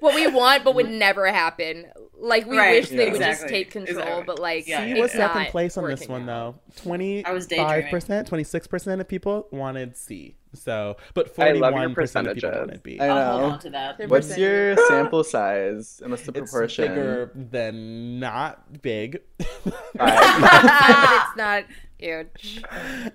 we want, but would never happen. Like we Right, wish they would just take control, exactly. but like Yeah, He yeah, was yeah. second not place on this one out. though. Twenty I was five daydreaming. percent, twenty six percent of people wanted C. So, but I forty love your one percent of people percentages. wanted B. I I'll hold know. on to that. What's your sample size and what's the It's proportion? bigger than not big. but it's not huge.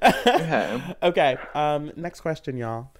Okay. okay. Um. Next question, y'all.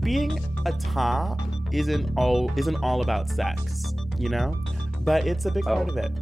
Being a top isn't all isn't all about sex, you know, but it's a big part Oh. of it.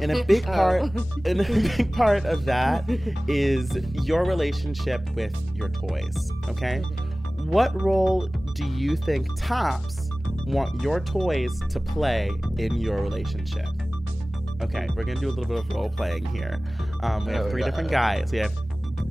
And a big Oh. part, and a big part of that is your relationship with your toys. Okay. What role do you think tops want your toys to play in your relationship? Okay, we're gonna do a little bit of role playing here. Um, we have three different God. guys. We have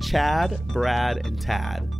Chad, Brad, and Tad.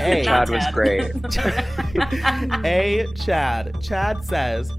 A, Chad was great. A, Chad. Chad says,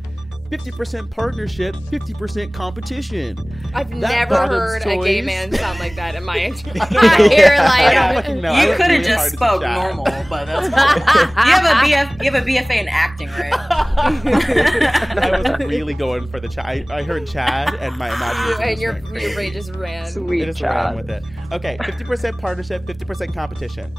50% partnership, 50% competition. I've That never bottom's heard a gay man sound like that in my entire I don't oh, fucking life. know. I you could have really just spoke normal, but that's fine. you have a BF, you have a BFA in acting, right? I was really going for the Chad. I, I heard Chad and my imagination and your went your brain just ran. I Sweet just ran Chad. with it. Okay, 50% partnership, 50% competition.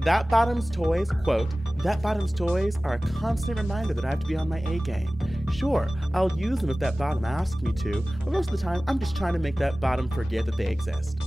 That Bottom's Toys, quote, that Bottom's Toys are a constant reminder that I have to be on my A game. Sure, I'll use them if that bottom asks me to, but most of the time I'm just trying to make that bottom forget that they exist.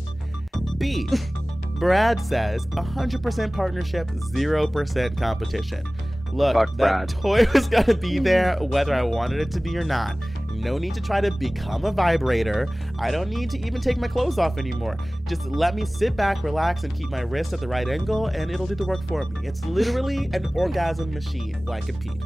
B. Brad says 100% partnership, 0% competition. Look, Fuck that Brad. toy was gonna be there mm. whether I wanted it to be or not. No need to try to become a vibrator. I don't need to even take my clothes off anymore. Just let me sit back, relax, and keep my wrist at the right angle, and it'll do the work for me. It's literally an orgasm machine while I compete.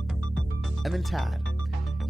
And then Tad.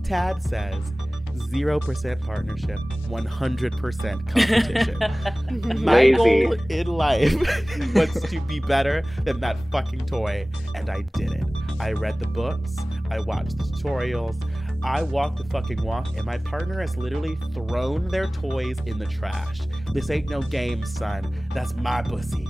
Tad says 0% partnership, 100% competition. My Lazy. goal in life was to be better than that fucking toy, and I did it. I read the books, I watched the tutorials, I walk the fucking walk, and my partner has literally thrown their toys in the trash. This ain't no game, son. That's my pussy.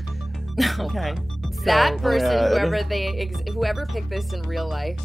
okay. That person, oh, God. whoever they, ex- whoever picked this in real life,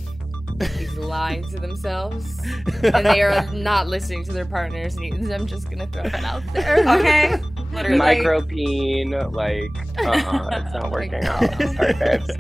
is lying to themselves, and they are not listening to their partner's needs. I'm just gonna throw that out there. Okay, literally. Like- Micropene, like, uh-uh, it's not oh working out. Sorry, babes.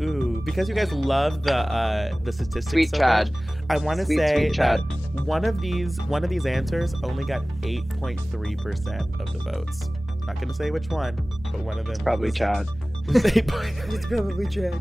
Ooh, because you guys love the uh the statistics Sweet so Chad. much, I want to say sweet Chad. that one of these one of these answers only got 8.3% of the votes. Not gonna say which one, but one of them Probably was, Chad. was 8. It's probably Chad.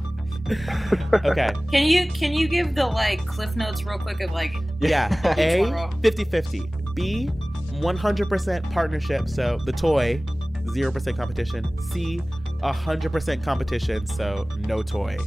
okay. Can you can you give the like cliff notes real quick of like Yeah. A roll. 50-50. B 100% partnership, so the toy 0% competition. C 100% competition, so no toy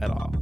at all.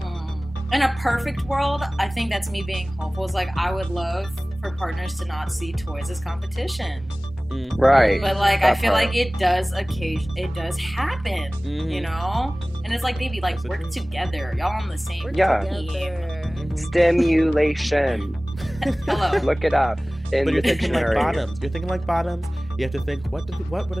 mm. in a perfect world? I think that's me being hopeful. Is like I would love for partners to not see toys as competition, Mm. Right. but like I feel part. like it does occasion it does happen. Mhm. You know, and it's like baby, like That's work together. Y'all on the same Yeah. team. Together. Mhm. Stimulation. Hello. Look it up in But you're thinking like bottoms. You're thinking like bottoms. You have to think what did what would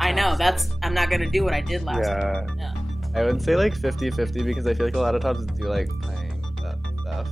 I know that's? I'm not gonna do what I did last time. Yeah. I would say like 50 50 because I feel like a lot of times do like playing that stuff.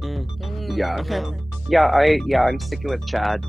Mm. Mm. Yeah. Okay. Yeah, I yeah, I'm sticking with Chad.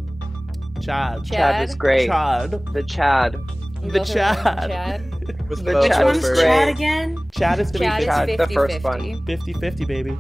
Chad. Chad was great. Chad. The Chad. You The both are wrong, Chad. Chad. With The both Which Chad one's is first. great. Chad again? Chad is Chad is Chad, 50 the first one. 50 50, baby.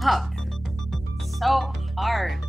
Fuck. So hard.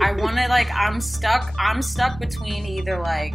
I want to like. I'm stuck. I'm stuck between either like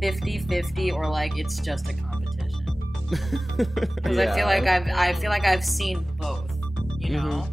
50-50 or like it's just a competition. Because I feel like I've. I feel like I've seen both. You Mm-hmm. know.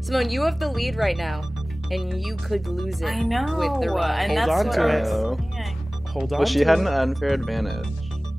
Ximone, you have the lead right now, and you could lose it. I know. With the wrong and Hold that's on what to it. saying. Hold on. Well, she to had it. an unfair advantage.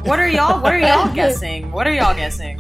What are y'all? What are y'all guessing? What are y'all guessing?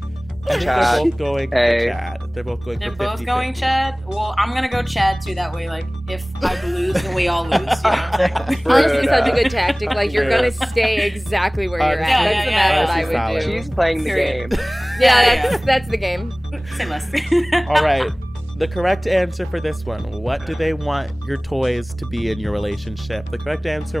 I think Chad. they're both going for A. Chad. They're both going They're for both 50 going Chad. Well, I'm gonna go Chad too. That way, like if I lose, then we all lose. You know what I'm saying? Honestly, such a good tactic. Like you're Yeah. gonna stay exactly where you're Uh, at. yeah, That's yeah, the yeah, math yeah. that I would Honestly, do. She's playing the Period. game. yeah, Yeah, that's that's the game. Say less. All right. The correct answer for this one. What do they want your toys to be in your relationship? The correct answer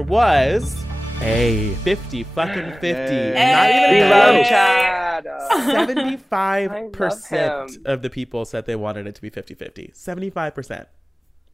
was A. 50 fucking 50. Hey. Not even We love close. Chad. 75% of the people said they wanted it to be 50-50. 75%.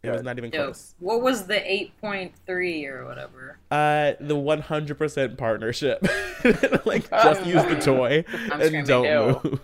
It was not even Yo, close. what was the 8.3 or whatever? Uh, the 100% partnership. like, just use the toy I'm and don't ew. move.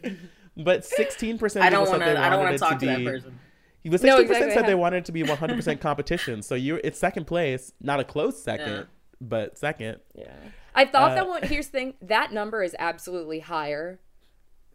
but 16% I don't want want to. I don't want it to talk to, be, that person. The 16% No, exactly, said they wanted it to be 100% competition. So you, it's second place, not a close second, Yeah. but second. Yeah. I thought Uh, that one. Here's the thing: that number is absolutely higher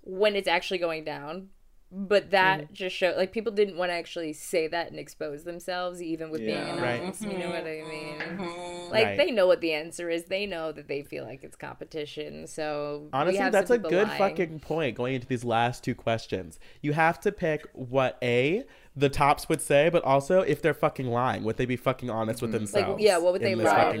when it's actually going down. But that Mm-hmm. just showed like people didn't want to actually say that and expose themselves, even with Yeah. being Right. anonymous. You know what I mean? Mm-hmm. Like Right. they know what the answer is. They know that they feel like it's competition. So Honestly, that's a good lying. fucking point going into these last two questions. You have to pick what A, the tops would say, but also if they're fucking lying, would they be fucking honest with mm. like themselves? yeah. What would they in this lie fucking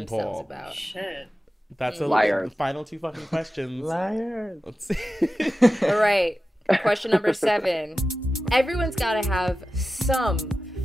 themselves poll? about? Shit. That's a liar. final two fucking questions. Liars. Let's see. All right. Question number seven. Everyone's got to have some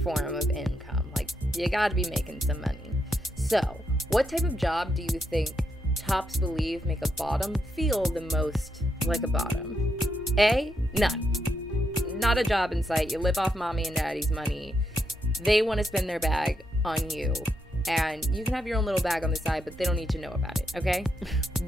form of income. Like, you got to be making some money. So, what type of job do you think tops believe make a bottom feel the most like a bottom? A. None. Not a job in sight. You live off mommy and daddy's money. They want to spend their bag on you. And you can have your own little bag on the side, but they don't need to know about it, okay?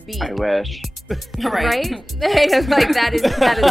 B. I wish. right? like that is that is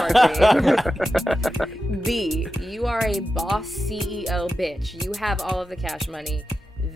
marketing. B, you are a boss CEO bitch. You have all of the cash money.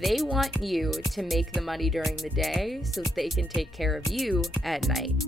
They want you to make the money during the day so they can take care of you at night.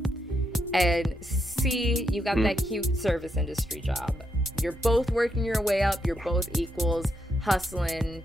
And C, you got hmm. that cute service industry job. You're both working your way up, you're both equals, hustling,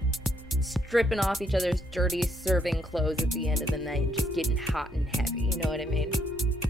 stripping off each other's dirty serving clothes at the end of the night and just getting hot and heavy. You know what I mean?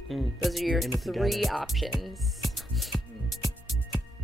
Mm. Those are your three together. options.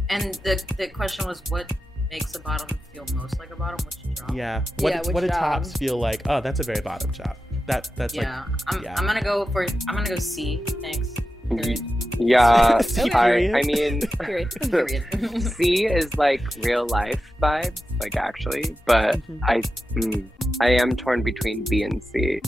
And the the question was, what makes a bottom feel most like a bottom? Which job? Yeah. What, Yeah, did- what did job? tops feel like? Oh, that's a very bottom job. That that's Yeah. I'm, yeah. I'm gonna go for. I'm gonna go C. Thanks. Period. Yeah, I. I mean, Period. Period. C is like real life vibes, like actually, but Mhm. I, mm, I am torn between B and C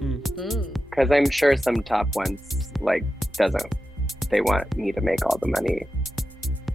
Mm. because I'm sure some top ones like doesn't. They want me to make all the money.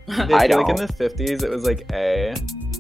I I feel like in the 50s it was like A,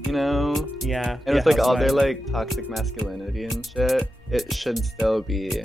you know? yeah. And yeah, with like all their like toxic masculinity and shit, it should still be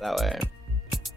that way.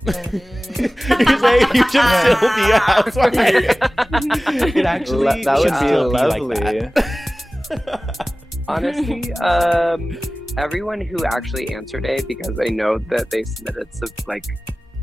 You're saying you should still be a housewife. it actually Le- that would should be still lovely. like that. Honestly, um, everyone who actually answered A because I know that they submitted some like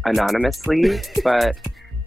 anonymously, but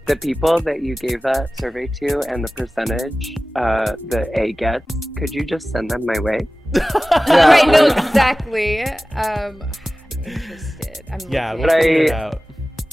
the people that you gave that survey to and the percentage uh, the A gets, could you just send them my way? Right, no, exactly. Um, I'm interested. I'm yeah, looking. we'll But figure it I-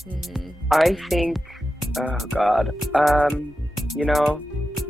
out. Mhm. I think, oh god, um, you know,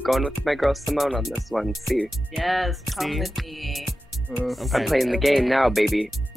going with my girl Ximone on this one. See, yes. Come See? with me. Mm. Okay. I'm playing the Okay. game now, baby.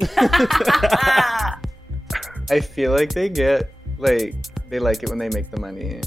I feel like they get like they like it when they make the money.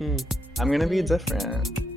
Mm. I'm gonna be different.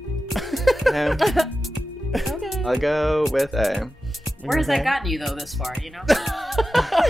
Okay, Okay. I'll go with A. Where has that gotten you though this far? You know.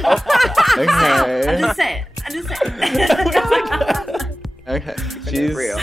Oh, I'm Okay. just saying. I'm just saying. Okay. She's real.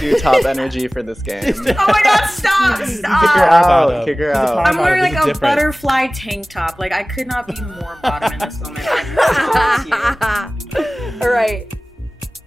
do top energy for this game. Oh my god, stop! Kick her out. bottom. Kick her out. I'm wearing like a difference. butterfly tank top. Like I could not be more bottom in this moment. I promise you. All right.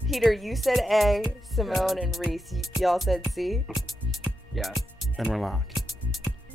Peter, you said A. Ximone and Riese, y- y'all said C. Yes. And we're locked.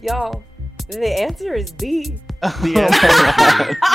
Y'all, the answer is B. The answer.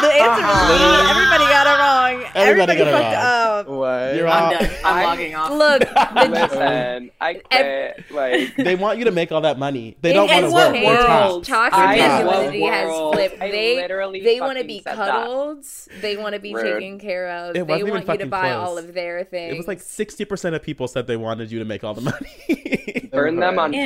The answer was B. Everybody got it wrong. Everybody got it fucked wrong. up. What? You're I'm all- done. I'm I'm- logging off. Look, the, Listen, I quit. Like, They want you to make all that money. They don't want to work. change, They're world? toxic I in masculinity has world? flipped. They literally they want to fucking be said that. cuddled. They want to be Rude. taken care of. It they want you to buy close. all of their things. It was like sixty percent of people said they wanted you to make all the money. burn them on In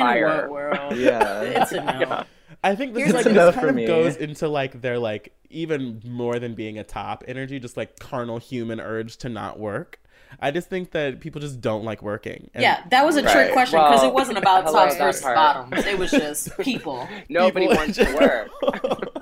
fire. what world? Yeah. It's a no. I think this is like the- this kind of me. goes into like their like even more than being a top energy, just like carnal human urge to not work. I just think that people just don't like working. And Yeah, that was a trick question because Well, it wasn't about I like tops versus part. bottoms. It was just people. Nobody people wants to work.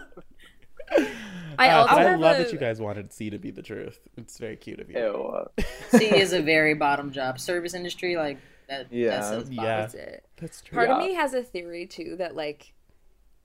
I Uh, also I love a- that you guys wanted C to be the truth. It's very cute of you. Ew. C is a very bottom job. Service industry, like that. Yeah. that says bottom. Yeah, That's it. that's true. Part of me has a theory too that like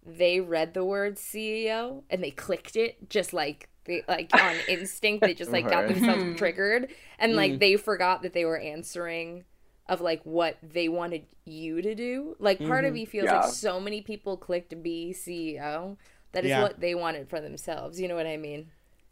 they read the word CEO and they clicked it just like they like on instinct. They just like got themselves triggered and Mm. like they forgot that they were answering of like what they wanted you to do. Like part Mm-hmm. of me feels Yeah. like so many people clicked be CEO. That is Yeah. what they wanted for themselves. You know what I mean?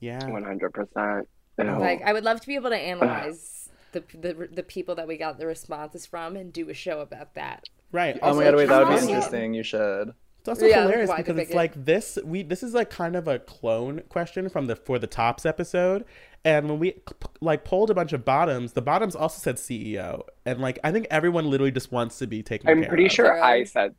Yeah. 100%. Ew. Like I would love to be able to analyze the, the the people that we got the responses from and do a show about that. Right. Oh my Also, god, wait, that would be interesting. You should. It's also Yeah, hilarious because it's like this. We this is like kind of a clone question from the for the tops episode, and when we like polled a bunch of bottoms, the bottoms also said CEO, and like I think everyone literally just wants to be taken. I'm care pretty of. sure I said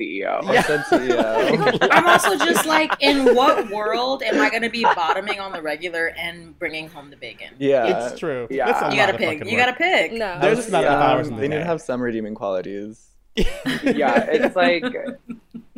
CEO. I said CEO. I'm also just like, in what world am I going to be bottoming on the regular and bringing home the bacon? yeah. It's true. Yeah. It's a You gotta of pick. You gotta pick. No. There's just not enough hours in the They day. need to have some redeeming qualities. yeah, it's like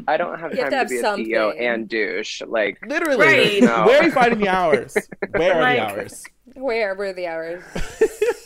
I don't have You have time to to, have be a. CEO and douche. Like, Literally. Right. No. Where are you finding the hours? Where are Like- the hours? Where were the hours?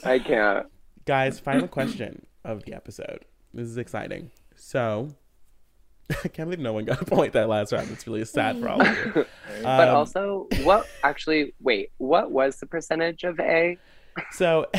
I can't. Guys, final question of the episode. This is exciting. So, I can't believe no one got a point that last round. It's really a sad for all of you. But Um, also, what actually? Wait, what was the percentage of A? So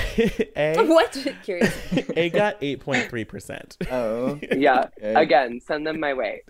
A what? Curious. A got eight point three percent. Oh. Yeah. Okay. Again, send them my way.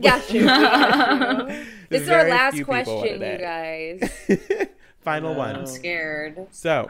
Got you. Got. This is our last question, you guys. Final No. one. I'm scared. So,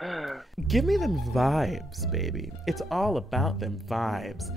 give me them vibes, baby. It's all about them vibes.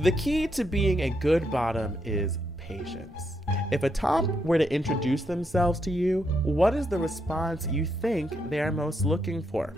The key to being a good bottom is patience. If a top were to introduce themselves to you, what is the response you think they are most looking for?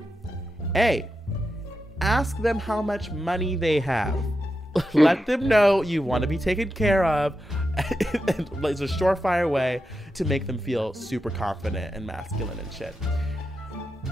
A. Ask them how much money they have. Let them know you want to be taken care of. it's a surefire way to make them feel super confident and masculine and shit.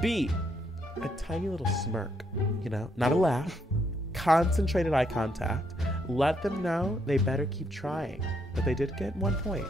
B, a tiny little smirk, you know, not a laugh, concentrated eye contact. Let them know they better keep trying. But they did get one point.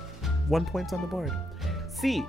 One point's on the board. C,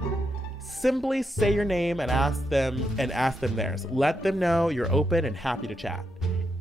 simply say your name and ask them and ask them theirs. Let them know you're open and happy to chat.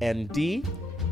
And D,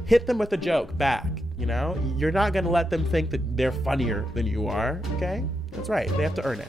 hit them with a joke back. You know, you're not gonna let them think that they're funnier than you are. Okay, that's right. They have to earn it.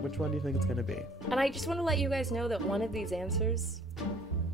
Which one do you think it's gonna be? and I just want to let you guys know that one of these answers,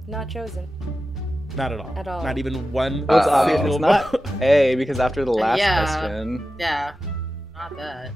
not chosen. Not at all. At all. Not even one. Well, it's Uh, obvious. single It's not A because after the last Yeah. question. Yeah, not that.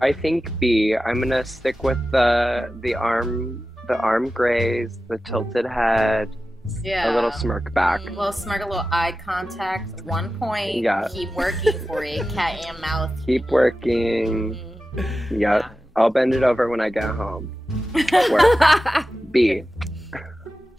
I think B. I'm gonna stick with the the arm, the arm graze, the tilted head, Yeah. a little smirk back. A little smirk, a little eye contact. One point. Yeah. Keep working for it. Cat and mouth. Keep working. Mm. Yep. I'll bend it over when I get home. B.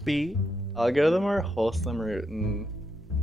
B. I'll go the more wholesome route and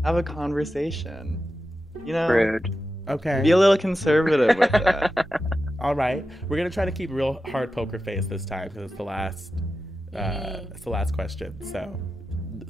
have a conversation. You know, Rude. Okay. be a little conservative with that. All right. We're gonna try to keep real hard poker face this time because it's the last. Uh, it's the last question. So,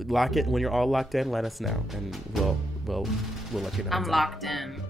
lock it when you're all locked in. Let us know, and we'll we'll we'll let you know. I'm locked in.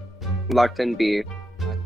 Locked in B.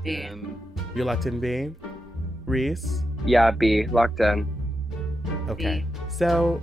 B. And You're locked in, B. Riese. Yeah, B. Locked in. Okay. So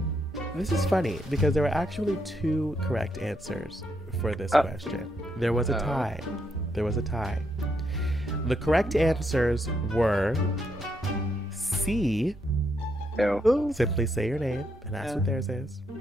This is funny because there were actually two correct answers for this Oh. question. There was a Oh. tie. There was a tie. The correct answers were C. Ew. Simply say your name and ask Yeah. what theirs is.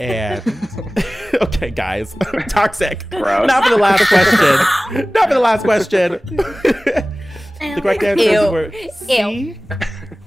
And okay, guys, toxic. Gross. Not for the last question. Not for the last question. the correct answers Ew. were C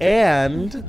and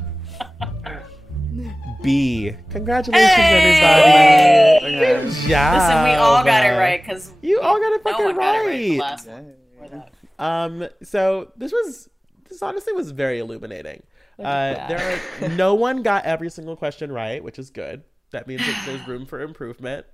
B. Congratulations, Hey! everybody. Good job. Listen, we all got it right because You all got it no fucking one got it right. The right. last one before that. Um, so this was this honestly was very illuminating. Uh, there are no one got every single question right, which is good. That means that there's room for improvement.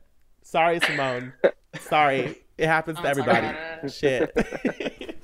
Sorry, Ximone. Sorry, it happens to Don't everybody. Shit.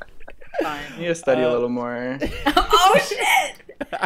Fine. You need to study Uh, a little more. oh shit!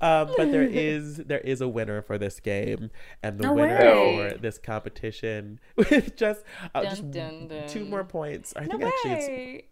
Um, but there is there is a winner for this game, and the No winner way. for this competition with just uh, Dun, just dun, dun. two more points. I No think actually it's way.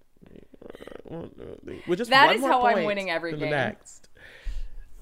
with just That one is more how I'm winning every than the next.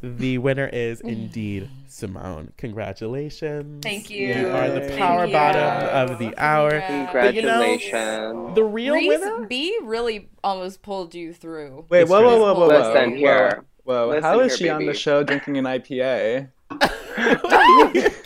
The winner is indeed Ximone. Congratulations. Thank you. You are the Thank power you. bottom of the hour. Congrats. But you know, Congratulations. the real Riese winner. B really almost pulled you through. Wait, It's whoa, true. whoa, whoa, whoa, whoa. Listen whoa. here. Whoa, Listen how is here, she on the show drinking an IPA?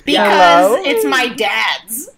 Because Hello? it's my dad's.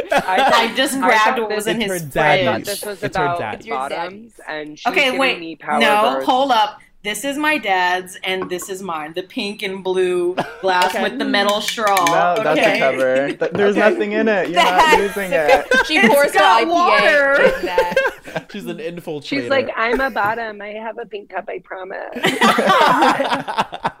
I I just grabbed thought what was in It's his her I thought fridge. this was It's her about daddy. It's your bottoms, daddy's. and she's Okay, giving wait. me power No, bars. hold up. This is my dad's, and this is mine. The pink and blue glass Okay. with the metal straw. No, that's okay? a cover. Th- There's Okay. nothing in it. You're That's- not using it. She pours her got IPA water. in that. She's an infiltrator. She's like, I'm a bottom. I have a pink cup. I promise.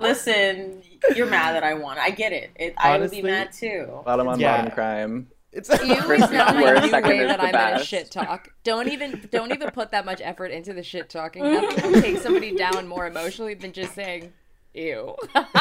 Listen, you're mad that I won. I get it. it I would be mad too. Bottom on Yeah. bottom crime. it's You always First know is my worst, new way that I'm gonna best. shit talk. Don't even don't even put that much effort into the shit talking. Nothing will take somebody down more emotionally than just saying, "Ew."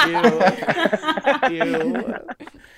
Ew. Ew.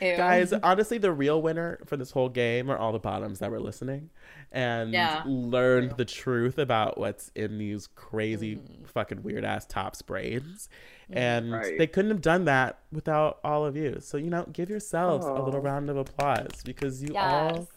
Ew. Guys, honestly, the real winner for this whole game are all the bottoms that were listening and Yeah. learned the truth about what's in these crazy, Mm-hmm. fucking weird ass tops brains. And Right. they couldn't have done that without all of you. So, you know, give yourselves a little round of applause because you Yes. all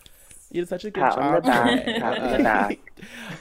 you did such a good Pat on the job. back. Pat on the back.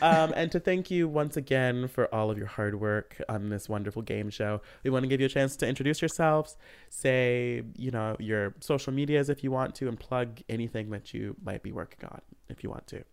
um, and to thank you once again for all of your hard work on this wonderful game show. We want to give you a chance to introduce yourselves, say, you know, your social medias if you want to, and plug anything that you might be working on if you want to.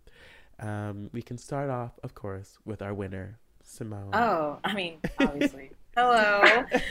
Um, we can start off, of course, with our winner, Ximone. Oh, I mean, obviously. Hello,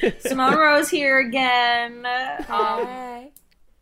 Ximone Rose here again. Um, Hi.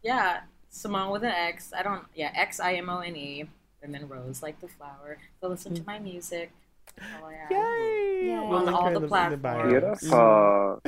yeah, Ximone with an X. I don't. Yeah, X I M O N E, and then Rose like the flower. Go listen to my music. That's all I have. Yay! Yay. We'll On all her the in platforms. Beautiful.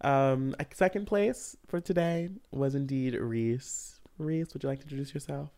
um, second place for today was indeed Riese. Riese, would you like to introduce yourself?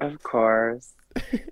Of course.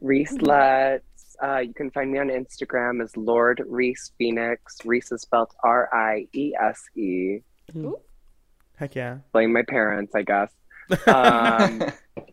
Riese Lutz. Uh, you can find me on Instagram as Lord Riese Phoenix. Riese is spelled R I E S E. Heck yeah. Blame my parents, I guess. Um,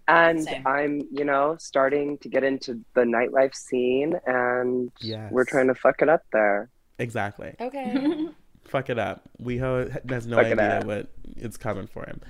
and Same. I'm, you know, starting to get into the nightlife scene, and Yes. we're trying to fuck it up there. Exactly. Okay. Fuck it up. We ho- has no Fuck idea up. what it's coming for him.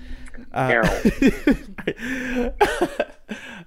Uh,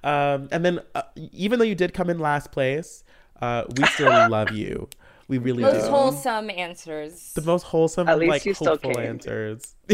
um, and then, uh, even though you did come in last place, uh, we still love you. We really Most do. wholesome answers. the most wholesome, At least like you hopeful came. answers.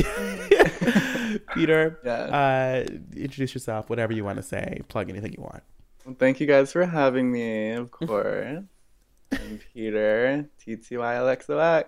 Peter, Yeah. uh, introduce yourself. Whatever you want to say. Plug anything you want. Well, thank you guys for having me, of course. I'm Peter, TTYLXOX.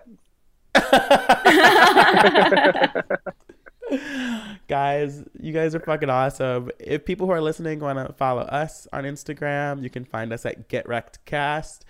guys, you guys are fucking awesome. If people who are listening want to follow us on Instagram, you can find us at Get Wrecked Cast.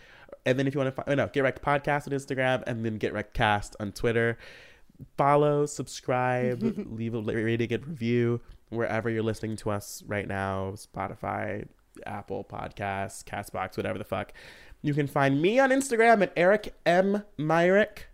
And then if you want to find, no, Get Wrecked Podcast on Instagram and then Get Wrecked Cast on Twitter. Follow, subscribe, leave a rating and review wherever you're listening to us right now Spotify, Apple Podcasts, Castbox, whatever the fuck. You can find me on Instagram at Eric M. Myrick.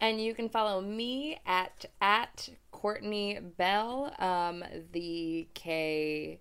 And you can follow me at at Courtney Bell. Um, the K,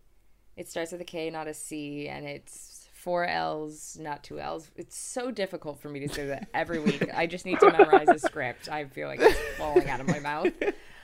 it starts with a K, not a C, and it's four L's, not two L's. It's so difficult for me to say that every week. I just need to memorize a script. I feel like it's falling out of my mouth.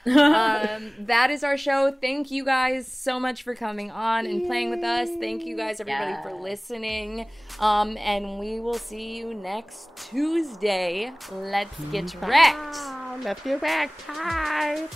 um, that is our show. Thank you guys so much for coming on and playing with us. Thank you guys, everybody, for listening. Um, and we will see you next Tuesday. Let's get wrecked. Let's get wrecked. Bye.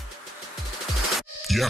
Yeah.